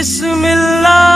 بسم اللہ۔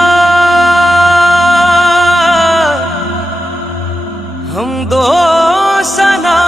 ہم دو سنا۔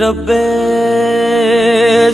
رب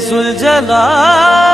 زلجلال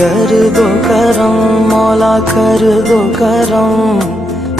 کر دو کرم مولا کر دو کرم۔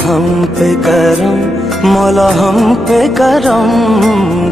ہم پہ کرم مولا ہم پہ کرم۔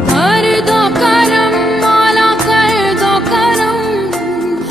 کر دو کرم مولا کر دو کرم۔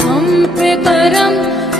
ہم پہ کرم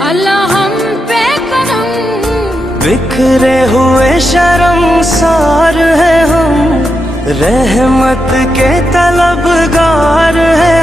اللہ ہم پہ کرم۔ بکھرے ہوئے شرم سار ہے ہم۔ رحمت کے طلبگار ہے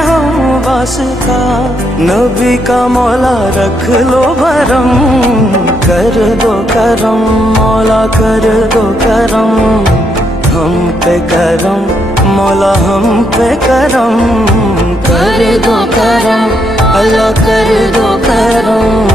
واسطہ نبی کا مولا رکھ لو بھرم کر دو کرم، مولا کر دو کرم۔ ہم پہ کرم، مولا ہم پہ کرم۔ کر دو کرم، اللہ کر دو کرم۔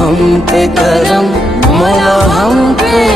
ہم پہ کرم، مولا ہم پہ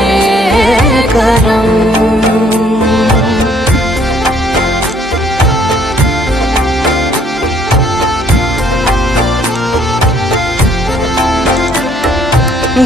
کرم۔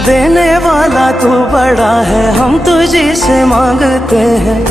دینے والا تو بڑا ہے، ہم تجھے سے مانگتے ہیں۔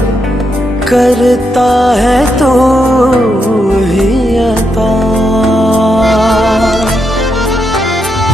کرتا ہے تو ہی عطا۔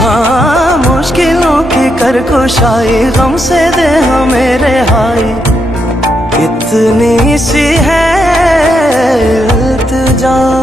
ہاں مشکلوں کی کر کشائی غم سے دے ہمیں رہائی۔ اتنی سی ہے التجا۔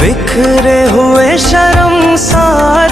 بکھرے ہوئے شرم سار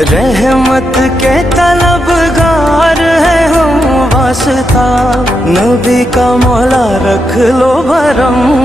رحمت کے طلبگار ہے ہم واسطہ۔ نبی کا مولا رکھ لو برم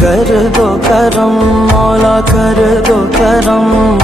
کر دو کرم، مولا کر دو کرم۔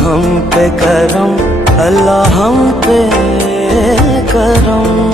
ہم پہ کرم، اللہ ہم پہ کرم۔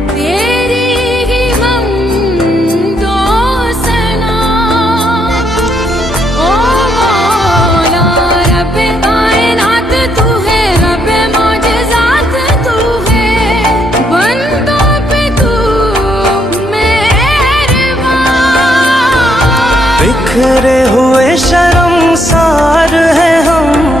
شرم سار ہے ہم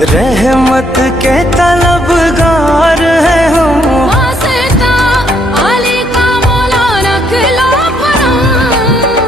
رحمت کے طلبگار ہے ہم۔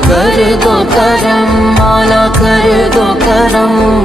کر دو کرم مولا کر دو کرم۔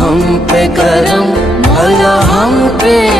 ہم پہ کرم اللہ ہم پہ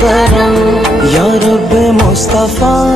کرم۔ یا رب مصطفیٰ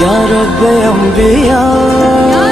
یا رب انبیاء۔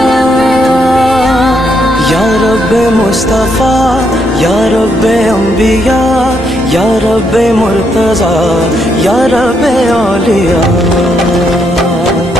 یا رب مصطفیٰ یا رب انبیاء یا رب مرتضی یا رب اولیاء۔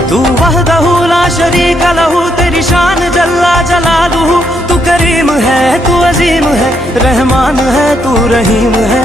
تو وحدہ لا شریک لہو تیری شان جلا جلالہ۔ تو کریم ہے تو عظیم ہے رحمان ہے تو رحیم ہے۔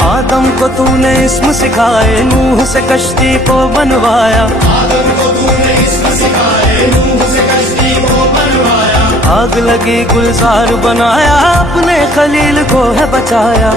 آدم کو تو نے اسم سکھائے نوح سے کشتی کو بنوایا۔ آگ لگی گلزار بنایا، اپنے خلیل کو ہے بچایا۔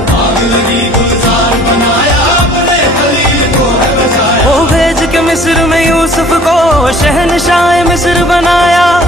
وہ بھیج کے مصر میں یوسف کو شہنشاہ مصر بنایا۔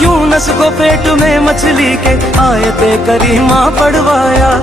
یونس کو پیٹ میں مچھلی کے آیت کریمہ پڑھوایا۔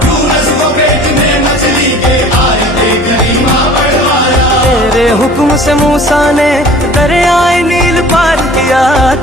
حکم سے موسا نے دریائے نیل پار کیا۔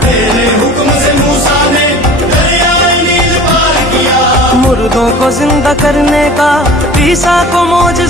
مردوں کو زندہ کرنے کا پیسا کو موج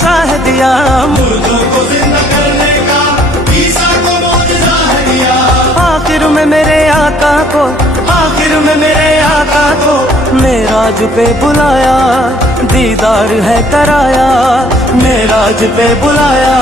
دیا۔ دیا۔ آخر میں میرے آقا کو آخر میں میرے آقا کو میراج پہ بلایا، دیدار ہے کرایا میراج پہ بلایا،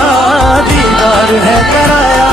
دیدار ہے کرایا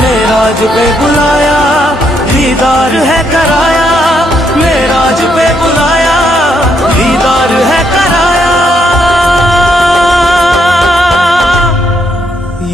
میراج پہ بلایا، دیدار ہے کرایا میراج پہ بلایا، دیدار ہے کرایا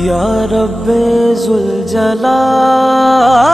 یا رب ذوالجلال